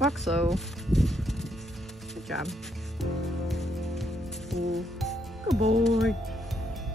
Walk slow. Good job. Ooh. Good boy.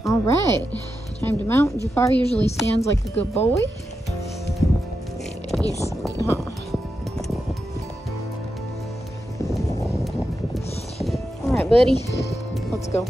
All right, time to mount. Jafar usually stands like a good boy. Usually, huh? All right, buddy, let's go.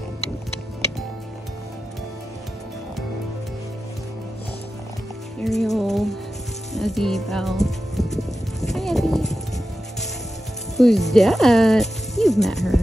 Ariel, Ezzy, Belle. Hi, Ezzy. Who's that? You've met her.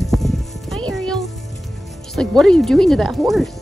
Hi, Ariel. She's like, what are you doing to that horse?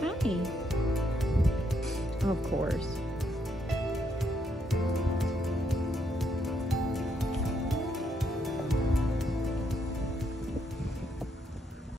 Hi. Of course.